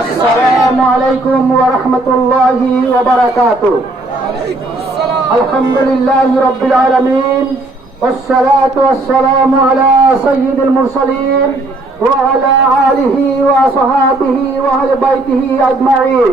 السلام عليكم ورحمة الله وبركاته. الحمد لله رب العالمين والصلاة والسلام على سيد المرسلين وعلى آله وصحابه وأهل بيته أجمعين.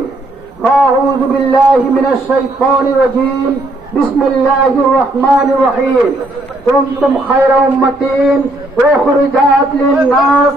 أعوذ بالله من الشيطان الرجيم. بسم الله الرحمن الرحيم كنتم خير أمة أخرجت للناس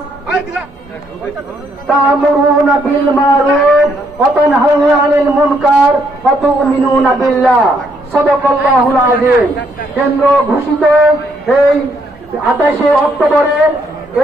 تأمرون بالمعروف وتنهون عن المنكر وتؤمنون بالله صدق الله العظيم কেন্দ্র ঘোষিত এই আঠাশে অক্টোবরের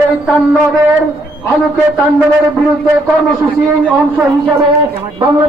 এই তাণ্ডবের আলোকে তাণ্ডবের বিরুদ্ধে কর্মসূচির অংশ হিসাবে বাংলাদেশ